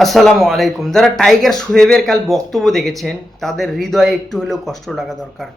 আসসালামু আলাইকুম। যারা টাইগার সোহেবের কাল বক্তব্য দেখেছেন, তাদের হৃদয়ে একটু হলেও কষ্ট লাগা দরকার।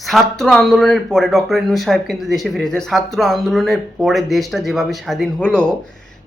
ছাত্র আন্দোলনের পরে, ডক্টর ইনু সাহেব কিন্তু দেশে ফিরেছে। ছাত্র আন্দোলনের পরে দেশটা যেভাবে স্বাধীন হলো,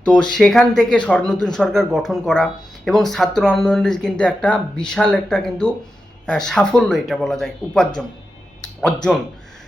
তো সেখান থেকে নতুন সরকার গঠন করা এবং ছাত্র আন্দোলনের কিন্তু একটা বিশাল একটা কিন্তু সাফল্য এটা বলা যায়, উপার্জন, অর্জন।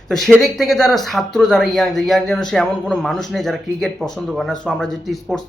তো সেদিক থেকে যারা ছাত্র, যারা ইয়াং ইয়াং জেনারেশন এমন কোনো মানুষ নেই যারা ক্রিকেট পছন্দ করে না। সো আমরা যেহেতু স্পোর্টস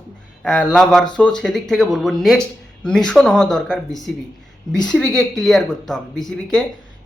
লাভার সো সেদিক থেকে বলব নেক্সট মিশন হওয়া দরকার বিসিবি বিসিবিকে ক্লিয়ার করতে হবে। বিসিবিকে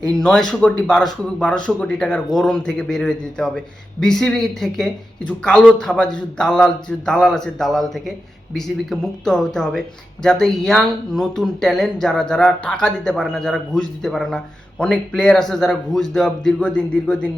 এই নয়শো কোটি, বারোশো বারোশো কোটি টাকার গরম থেকে বের হয়ে দিতে হবে। বিসিবি থেকে কিছু কালো থাবা কিছু দালাল কিছু দালাল আছে, দালাল থেকে বিসিবিকে মুক্ত হতে হবে। যাতে ইয়াং নতুন ট্যালেন্ট যারা যারা টাকা দিতে পারে না, যারা ঘুষ দিতে পারে না, অনেক প্লেয়ার আছে যারা ঘুষ দেওয়া দীর্ঘদিন দীর্ঘদিন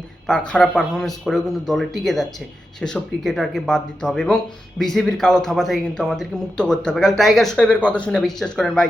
খারাপ পারফরমেন্স করেও কিন্তু দলে টিকে যাচ্ছে। সেসব ক্রিকেটারকে বাদ দিতে হবে এবং বিসিবির কালো থাবা থেকে কিন্তু আমাদেরকে মুক্ত করতে হবে। কারণ টাইগার শোয়েবের কথা শুনে বিশ্বাস করেন, ভাই,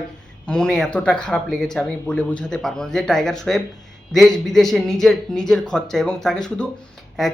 মনে এতটা খারাপ লেগেছে, আমি বলে বোঝাতে পারব না যে টাইগার শোয়েব দেশ বিদেশে নিজের নিজের খরচা এবং তাকে শুধু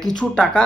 কিছু টাকা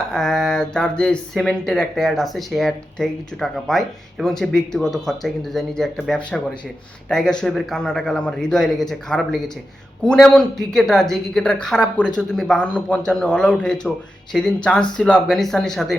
তার যে সিমেন্টের একটা অ্যাড আছে, সেই অ্যাড থেকে কিছু টাকা পায় এবং সে ব্যক্তিগত খরচায় কিন্তু জানি যে একটা ব্যবসা করে সে। টাইগার শোয়েবের কান্নাটা কাল আমার হৃদয়ে লেগেছে, খারাপ লেগেছে। কোন এমন ক্রিকেটার যে ক্রিকেটার খারাপ করেছ, তুমি বাহান্ন পঞ্চান্ন অল আউট হয়েছো, সেদিন চান্স ছিল আফগানিস্তানের সাথে।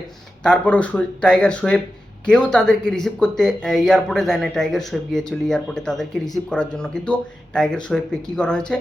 তারপরেও টাইগার শোয়েব কেউ তাদেরকে রিসিভ করতে এয়ারপোর্টে যায় না টাইগার শোয়েব গিয়েছিল এয়ারপোর্টে তাদেরকে রিসিভ করার জন্য। কিন্তু টাইগার শোয়েবকে কী করা হয়েছে?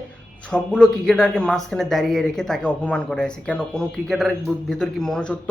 সবগুলো ক্রিকেটারকে মাঝখানে দাঁড়িয়ে রেখে তাকে অপমান করা হয়েছে। কেন? কোনো ক্রিকেটারের ভেতর কি মনুষ্যত্ব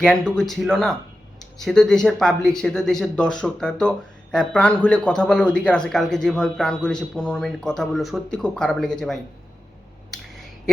জ্ঞানটুকু ছিল না? সে তো দেশের পাবলিক সে তো দেশের দর্শক, তার তো প্রাণ খুলে কথা বলার অধিকার আছে। কালকে যেভাবে প্রাণ খুলে সে পনেরো মিনিট কথা বলল, সত্যি খুব খারাপ লেগেছে ভাই।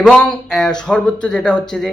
এবং সর্বোচ্চ যেটা হচ্ছে যে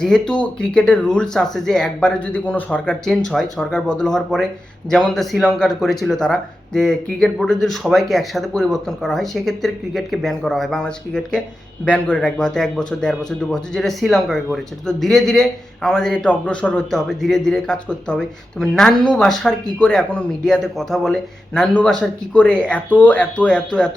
যেহেতু ক্রিকেটের রুলস আছে যে একবারে যদি কোনো সরকার চেঞ্জ হয়, সরকার বদল হওয়ার পরে যেমন তা শ্রীলঙ্কার করেছিল তারা, যে ক্রিকেট বোর্ডে যদি সবাইকে একসাথে পরিবর্তন করা হয়, সেক্ষেত্রে ক্রিকেটকে ব্যান করা হয়, বাংলাদেশ ক্রিকেটকে ব্যান করে রাখবে, হয়তো এক বছর, দেড় বছর, দু বছর, যেটা শ্রীলঙ্কাকে করেছিল তো ধীরে ধীরে আমাদের এটা অগ্রসর হতে হবে, ধীরে ধীরে কাজ করতে হবে। তবে নান্নু ভাষার কি করে এখনও মিডিয়াতে কথা বলে, নান্নু ভাষার কি করে এত এত এত এত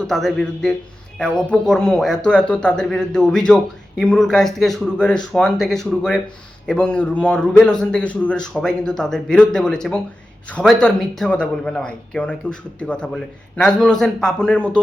তাদের বিরুদ্ধে অপকর্ম, এত এত তাদের বিরুদ্ধে অভিযোগ ইমরুল কায়েস থেকে শুরু করে সোয়ান থেকে শুরু করে এবং রুবেল হোসেন থেকে শুরু করে সবাই কিন্তু তাদের বিরুদ্ধে বলেছে এবং সবাই তো আর মিথ্যা কথা বলবে না ভাই, কেউ না কেউ সত্যি কথা বলে নাজমুল হোসেন পাপনের মতো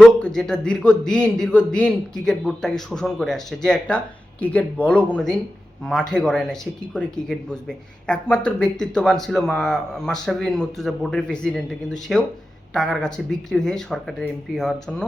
লোক যেটা দীর্ঘদিন দীর্ঘদিন ক্রিকেট বোর্ডটাকে শোষণ করে আসছে, যে একটা ক্রিকেট বলও কোনো দিন মাঠে গড়ায় না সে কী করে ক্রিকেট বুঝবে? একমাত্র ব্যক্তিত্ববান ছিল মা, মাশরাফি মুর্তুজা বোর্ডের প্রেসিডেন্টে কিন্তু সেও টাকার কাছে বিক্রি হয়ে সরকারের এমপি হওয়ার জন্য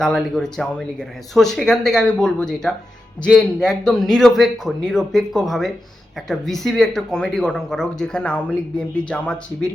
দালালি করেছে আওয়ামী লীগের হয়ে। সো সেখান থেকে আমি বলব যেটা যে একদম নিরপেক্ষ, নিরপেক্ষভাবে একটা বিসিবি একটা কমিটি গঠন করা হোক, যেখানে আওয়ামী লীগ বিএনপি জামাত, শিবির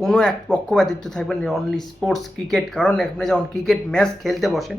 কোনো এক পক্ষপাতিত্ব থাকবে না অনলি স্পোর্টস ক্রিকেট কারণ আপনি যখন ক্রিকেট ম্যাচ খেলতে বসেন,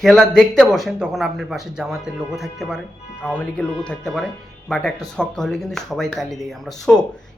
খেলা দেখতে বসেন, তখন আপনার পাশে জামাতের লোগো থাকতে পারে, আওয়ামী লীগের লোকও থাকতে পারে বাট একটা ছক্কা হলে কিন্তু সবাই তালি দেয় আমরা। সো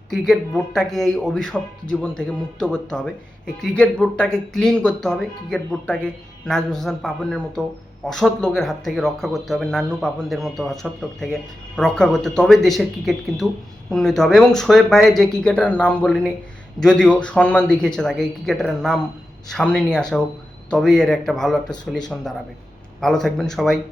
ক্রিকেট বোর্ডটাকে এই অভিশপ্ত জীবন থেকে মুক্ত করতে হবে। এই ক্রিকেট বোর্ডটাকে ক্লিন করতে হবে। ক্রিকেট বোর্ডটাকে নাজমুল হাসান পাপনের মতো অসৎ লোকের হাত থেকে রক্ষা করতে হবে। নান্নু পাপনদের মতো অসৎ লোক থেকে রক্ষা করতে। তবে দেশের ক্রিকেট কিন্তু উন্নত হবে এবং শোয়েব ভাইয়ের যে ক্রিকেটারের নাম বলিনি, যদিও সম্মান দেখিয়েছে তাকে, এই ক্রিকেটারের নাম সামনে নিয়ে আসা হোক, তবেই এর একটা ভালো একটা সলিউশন দাঁড়াবে। ভালো থাকবেন সবাই।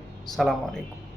সালাম আলাইকুম।